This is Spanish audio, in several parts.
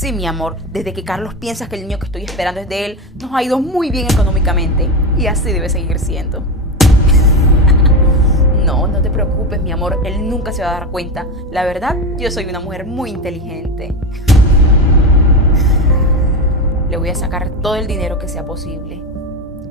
Sí, mi amor, desde que Carlos piensa que el niño que estoy esperando es de él, nos ha ido muy bien económicamente. Y así debe seguir siendo. No, no te preocupes, mi amor, él nunca se va a dar cuenta. La verdad, yo soy una mujer muy inteligente. Le voy a sacar todo el dinero que sea posible.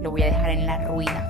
Lo voy a dejar en la ruina.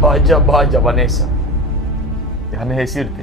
Vaya, vaya, Vanessa. Déjame decirte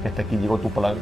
que hasta aquí llegó tu plan.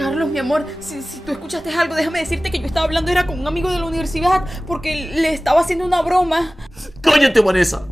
Carlos, mi amor, si, si tú escuchaste algo, déjame decirte que yo estaba hablando era con un amigo de la universidad porque le estaba haciendo una broma. ¡Cállate, Vanessa!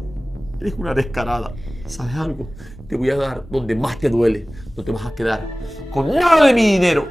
Eres una descarada. ¿Sabes algo? Te voy a dar donde más te duele. No te vas a quedar con nada de mi dinero.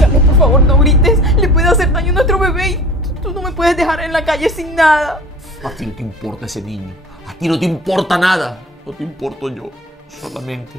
Carlos, por favor, no grites. Le puede hacer daño a nuestro bebé y tú, tú no me puedes dejar en la calle sin nada. A ti no te importa ese niño. A ti no te importa nada. No te importo yo. Solamente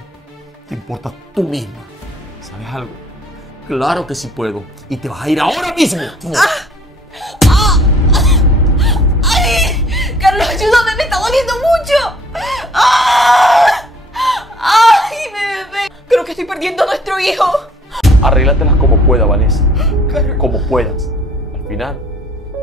te importas tú misma. ¿Sabes algo? Claro que sí puedo. Y te vas a ir ahora mismo. ¡Ay! Carlos, ayúdame, me está doliendo mucho. ¡Ah! ¡Ay, mi bebé! Creo que estoy perdiendo a nuestro hijo. Arréglatelas como pueda, Vanessa. Como puedas. Al final,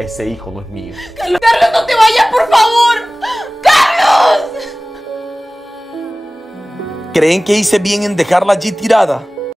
ese hijo no es mío. Carlos, Carlos, no te vayas, por favor. ¡Carlos! ¿Creen que hice bien en dejarla allí tirada?